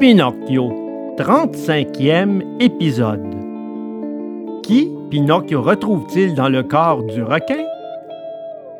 Pinocchio, 35e épisode. Qui Pinocchio retrouve-t-il dans le corps du requin?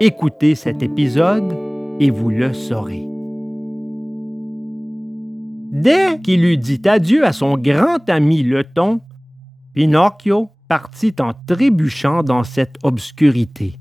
Écoutez cet épisode et vous le saurez. Dès qu'il eut dit adieu à son grand ami le thon, Pinocchio partit en trébuchant dans cette obscurité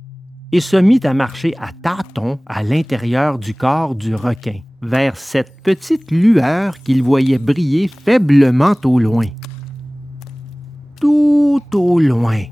et se mit à marcher à tâtons à l'intérieur du corps du requin vers cette petite lueur qu'il voyait briller faiblement au loin. Tout au loin.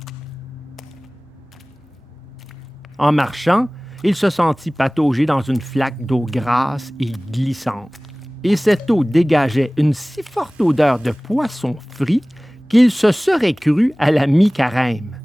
En marchant, il se sentit patauger dans une flaque d'eau grasse et glissante. Et cette eau dégageait une si forte odeur de poisson frit qu'il se serait cru à la mi-carême.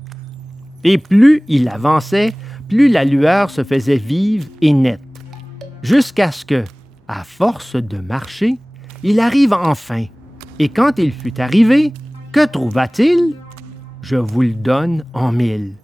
Et plus il avançait, plus la lueur se faisait vive et nette, jusqu'à ce que, à force de marcher, il arrive enfin. Et quand il fut arrivé, que trouva-t-il? Je vous le donne en mille.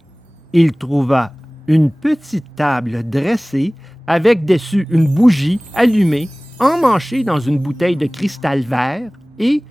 Il trouva une petite table dressée avec dessus une bougie allumée, emmanchée dans une bouteille de cristal vert, et,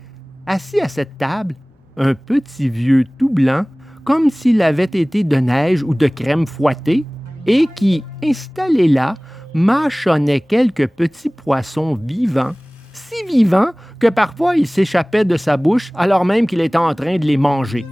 assis à cette table, un petit vieux tout blanc, comme s'il avait été de neige ou de crème fouettée, et qui, installé là, mâchonnait quelques petits poissons vivants, si vivants que parfois ils s'échappaient de sa bouche alors même qu'il était en train de les manger.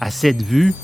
À cette vue,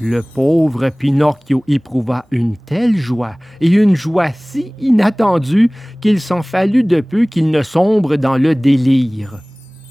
le pauvre Pinocchio éprouva une telle joie, et une joie si inattendue qu'il s'en fallut de peu qu'il ne sombre dans le délire.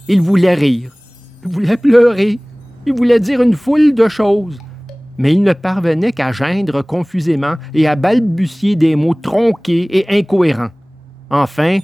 Il voulait rire, il voulait pleurer, il voulait dire une foule de choses, mais il ne parvenait qu'à geindre confusément et à balbutier des mots tronqués et incohérents. Enfin,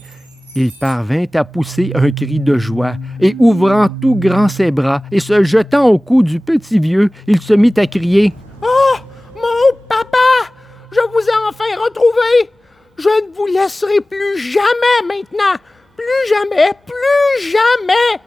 il parvint à pousser un cri de joie, et ouvrant tout grand ses bras et se jetant au cou du petit vieux, il se mit à crier Oh, mon papa, je vous ai enfin retrouvé. Je ne vous laisserai plus jamais maintenant, plus jamais, plus jamais.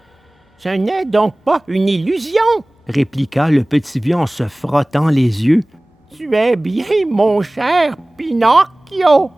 Ce n'est donc pas une illusion, répliqua le petit vieux en se frottant les yeux. Tu es bien mon cher Pinocchio.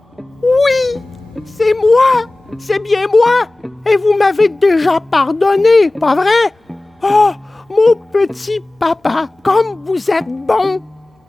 Oui, c'est moi, c'est bien moi, et vous m'avez déjà pardonné, pas vrai? Oh, mon petit papa, comme vous êtes bon!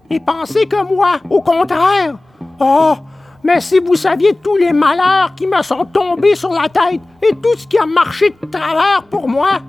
Et pensez que moi, au contraire. Oh, mais si vous saviez tous les malheurs qui me sont tombés sur la tête et tout ce qui a marché de travers pour moi,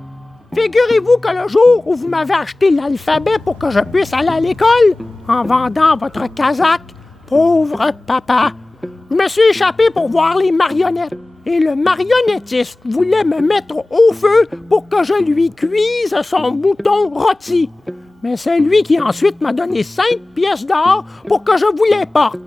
Figurez-vous que le jour où vous m'avez acheté l'alphabet pour que je puisse aller à l'école, en vendant votre casaque, pauvre papa, je me suis échappé pour voir les marionnettes. Et le marionnettiste voulait me mettre au feu pour que je lui cuise son bouton rôti. Mais c'est lui qui ensuite m'a donné cinq pièces d'or pour que je vous les porte.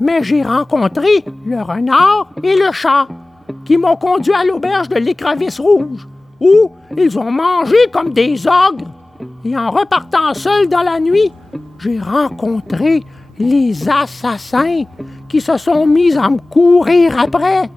Mais j'ai rencontré le renard et le chat qui m'ont conduit à l'auberge de l'écrevisse rouge où ils ont mangé comme des ogres. Et en repartant seul dans la nuit, j'ai rencontré les assassins qui se sont mis à me courir après.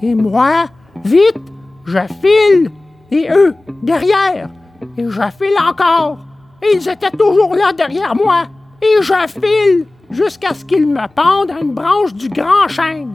Et moi, vite, je file, et eux, derrière. Et je file encore. Et ils étaient toujours là derrière moi. Et je file jusqu'à ce qu'ils me pendent à une branche du grand chêne.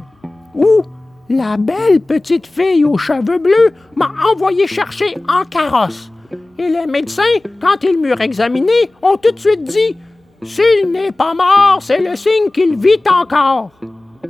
Où la belle petite fille aux cheveux bleus m'a envoyé chercher en carrosse. Et les médecins, quand ils m'eurent examiné, ont tout de suite dit S'il n'est pas mort, c'est le signe qu'il vit encore.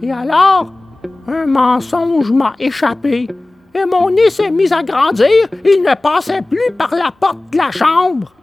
Et alors, un mensonge m'a échappé, et mon nez s'est mis à grandir, il ne passait plus par la porte de la chambre.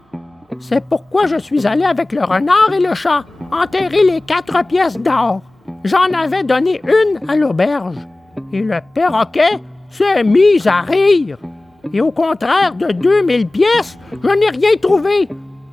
C'est pourquoi je suis allé avec le renard et le chat enterrer les quatre pièces d'or. J'en avais donné une à l'auberge et le perroquet s'est mis à rire. Et au contraire de 2000 pièces, je n'ai rien trouvé.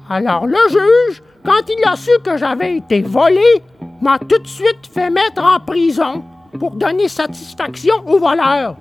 Alors le juge, quand il a su que j'avais été volé, m'a tout de suite fait mettre en prison pour donner satisfaction au voleur.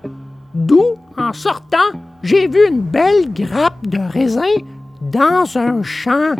D'où, en sortant, j'ai vu une belle grappe de raisin dans un champ.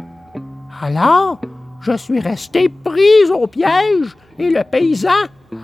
Alors, je suis resté prise au piège et le paysan,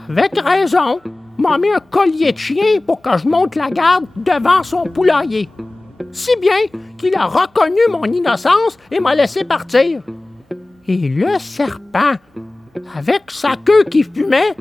avec raison, m'a mis un collier de chien pour que je monte la garde devant son poulailler. Si bien qu'il a reconnu mon innocence et m'a laissé partir. Et le serpent, avec sa queue qui fumait,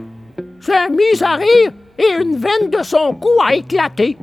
s'est mis à rire et une veine de son cou a éclaté.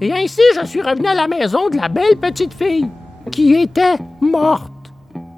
Et ainsi, je suis revenu à la maison de la belle petite fille, qui était morte.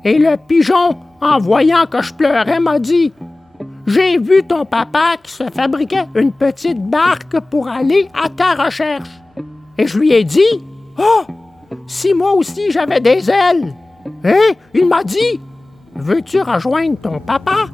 Et le pigeon, en voyant que je pleurais, m'a dit J'ai vu ton papa qui se fabriquait une petite barque pour aller à ta recherche. Et je lui ai dit Oh, si moi aussi j'avais des ailes. Et il m'a dit Veux-tu rejoindre ton papa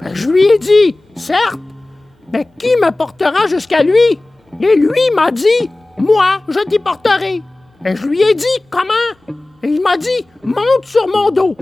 ben, Je lui ai dit Certes. Mais qui me portera jusqu'à lui Et lui m'a dit Moi, je t'y porterai. Et je lui ai dit Comment Et il m'a dit Monte sur mon dos.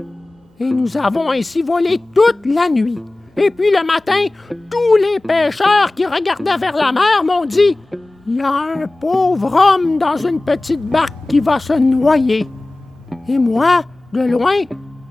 Et nous avons ainsi volé toute la nuit. Et puis le matin, tous les pêcheurs qui regardaient vers la mer m'ont dit Il y a un pauvre homme dans une petite barque qui va se noyer. Et moi, de loin,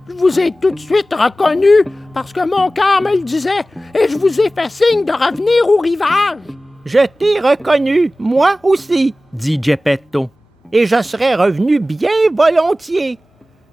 je vous ai tout de suite reconnu parce que mon cœur me le disait et je vous ai fait signe de revenir au rivage. Je t'ai reconnu, moi aussi, dit Geppetto, et je serais revenu bien volontiers.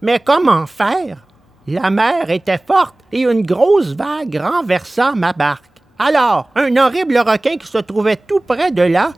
Mais comment faire? La mer était forte et une grosse vague renversa ma barque. Alors, un horrible requin qui se trouvait tout près de là,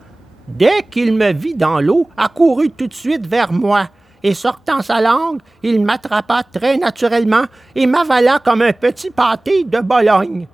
dès qu'il me vit dans l'eau, accourut tout de suite vers moi et sortant sa langue, il m'attrapa très naturellement et m'avala comme un petit pâté de Bologne.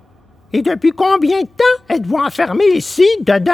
Et depuis combien de temps êtes-vous enfermé ici, dedans?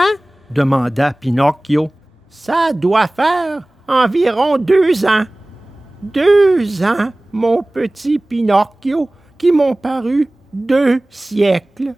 demanda Pinocchio. Ça doit faire environ deux ans. Deux ans, mon petit Pinocchio, qui m'ont paru deux siècles.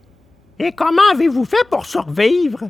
Et comment avez-vous fait pour survivre?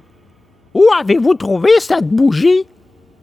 Où avez-vous trouvé cette bougie?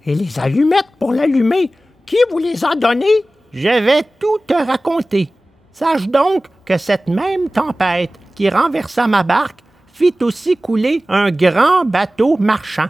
Et les allumettes pour l'allumer, qui vous les a donnés? Je vais tout te raconter. Sache donc que cette même tempête qui renversa ma barque fit aussi couler un grand bateau marchand.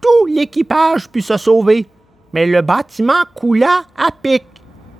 Tout l'équipage put se sauver, mais le bâtiment coula à pic.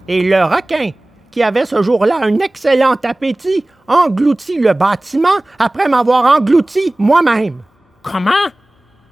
Et le requin, qui avait ce jour-là un excellent appétit, engloutit le bâtiment après m'avoir englouti moi-même. Comment?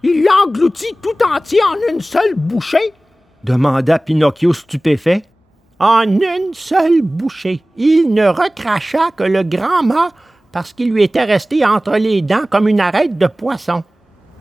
Il l'engloutit tout entier en une seule bouchée? demanda Pinocchio stupéfait. En une seule bouchée, il ne recracha que le grand mât parce qu'il lui était resté entre les dents comme une arête de poisson.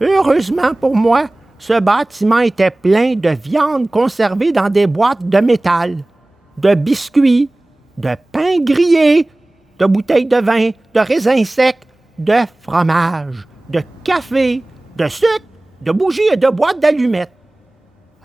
Heureusement pour moi, ce bâtiment était plein de viande conservée dans des boîtes de métal, de biscuits, de pain grillé, de bouteilles de vin, de raisins secs, de fromage, de café, de sucre, de bougies et de boîtes d'allumettes.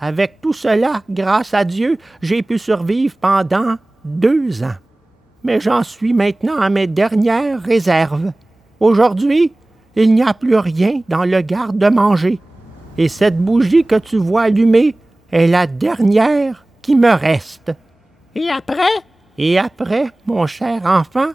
Avec tout cela, grâce à Dieu, j'ai pu survivre pendant deux ans. Mais j'en suis maintenant à mes dernières réserves. Aujourd'hui, il n'y a plus rien dans le garde-manger. Et cette bougie que tu vois allumée est la dernière qui me reste. Et après? Et après, mon cher enfant,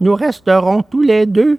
nous resterons tous les deux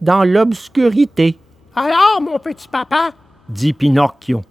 dans l'obscurité. Alors, mon petit papa, dit Pinocchio,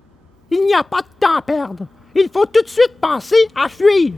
il n'y a pas de temps à perdre. Il faut tout de suite penser à fuir.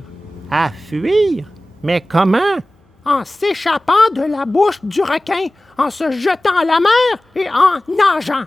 À fuir? Mais comment? En s'échappant de la bouche du requin, en se jetant à la mer et en nageant.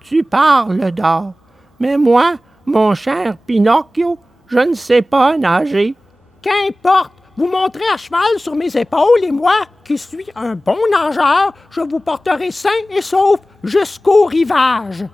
Tu parles d'or. Mais moi, mon cher Pinocchio, je ne sais pas nager. Qu'importe, vous montrez à cheval sur mes épaules et moi, qui suis un bon nageur, je vous porterai sain et sauf jusqu'au rivage.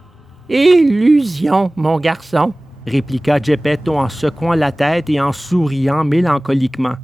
Illusion, mon garçon, répliqua Geppetto en secouant la tête et en souriant mélancoliquement.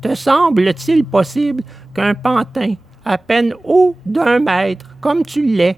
Te semble-t-il possible qu'un pantin, à peine haut d'un mètre, comme tu l'es,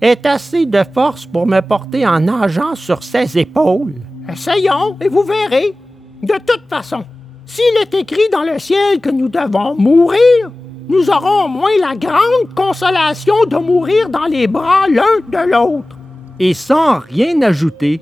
ait assez de force pour me porter en nageant sur ses épaules? Essayons et vous verrez. De toute façon, s'il est écrit dans le ciel que nous devons mourir, nous aurons au moins la grande consolation de mourir dans les bras l'un de l'autre. Et sans rien ajouter,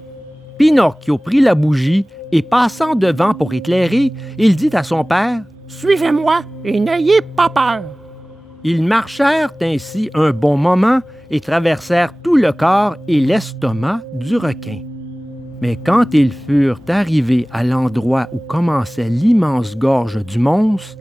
Pinocchio prit la bougie et passant devant pour éclairer, il dit à son père Suivez-moi et n'ayez pas peur. Ils marchèrent ainsi un bon moment et traversèrent tout le corps et l'estomac du requin. Mais quand ils furent arrivés à l'endroit où commençait l'immense gorge du monstre,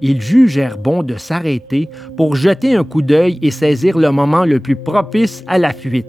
ils jugèrent bon de s'arrêter pour jeter un coup d'œil et saisir le moment le plus propice à la fuite.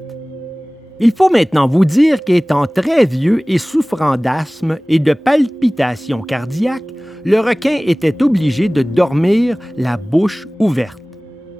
Il faut maintenant vous dire qu'étant très vieux et souffrant d'asthme et de palpitations cardiaques, le requin était obligé de dormir la bouche ouverte.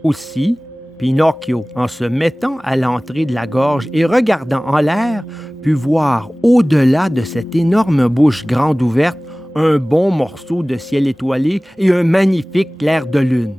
Aussi, Pinocchio, en se mettant à l'entrée de la gorge et regardant en l'air, put voir au-delà de cette énorme bouche grande ouverte un bon morceau de ciel étoilé et un magnifique clair de lune.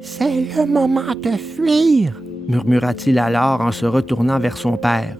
C'est le moment de fuir, murmura-t-il alors en se retournant vers son père.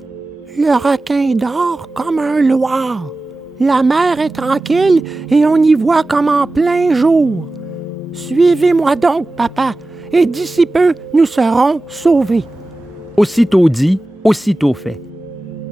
Le requin dort comme un loir. La mer est tranquille et on y voit comme en plein jour. Suivez-moi donc, papa, et d'ici peu, nous serons sauvés. Aussitôt dit, aussitôt fait.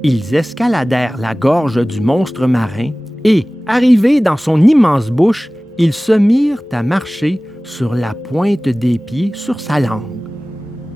Ils escaladèrent la gorge du monstre marin et, arrivés dans son immense bouche, ils se mirent à marcher sur la pointe des pieds sur sa langue.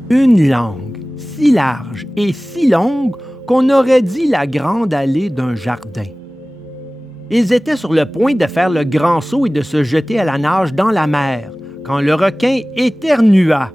Une langue si large et si longue qu'on aurait dit la grande allée d'un jardin. Ils étaient sur le point de faire le grand saut et de se jeter à la nage dans la mer, le requin éternua.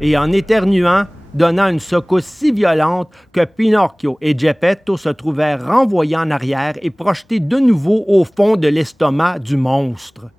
Et en éternuant, donna une secousse si violente que Pinocchio et Geppetto se trouvèrent renvoyés en arrière et projetés de nouveau au fond de l'estomac du monstre.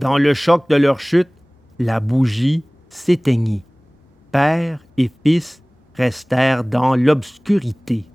Dans le choc de leur chute, la bougie s'éteignit. Père et fils restèrent dans l'obscurité.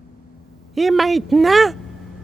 Et maintenant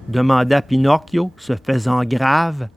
demanda Pinocchio, se faisant grave.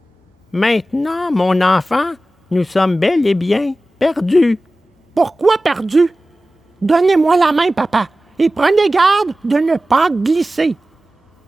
Maintenant, mon enfant, nous sommes bel et bien perdus. Pourquoi perdus? Donnez-moi la main, papa, et prenez garde de ne pas glisser.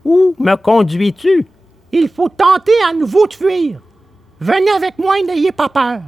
Où me conduis-tu? Il faut tenter à nouveau de fuir. Venez avec moi et n'ayez pas peur.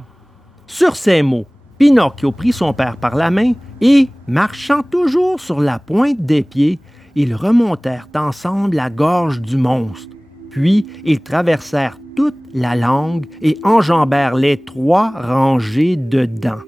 Sur ces mots, Pinocchio prit son père par la main et, marchant toujours sur la pointe des pieds, ils remontèrent ensemble la gorge du monstre. Puis ils traversèrent toute la langue et enjambèrent les trois rangées de dents.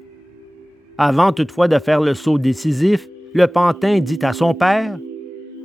Avant toutefois de faire le saut décisif, le pantin dit à son père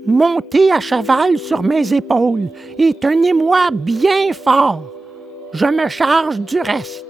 Montez à cheval sur mes épaules et tenez-moi bien fort. Je me charge du reste.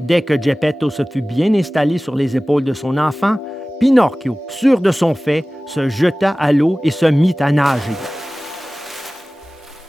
Dès que Geppetto se fut bien installé sur les épaules de son enfant, Pinocchio, sûr de son fait, se jeta à l'eau et se mit à nager.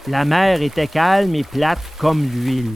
La mer était calme et plate comme l'huile.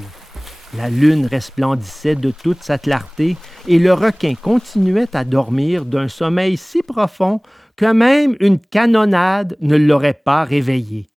La lune resplendissait de toute sa clarté et le requin continuait à dormir d'un sommeil si profond que même une canonnade ne l'aurait pas réveillé.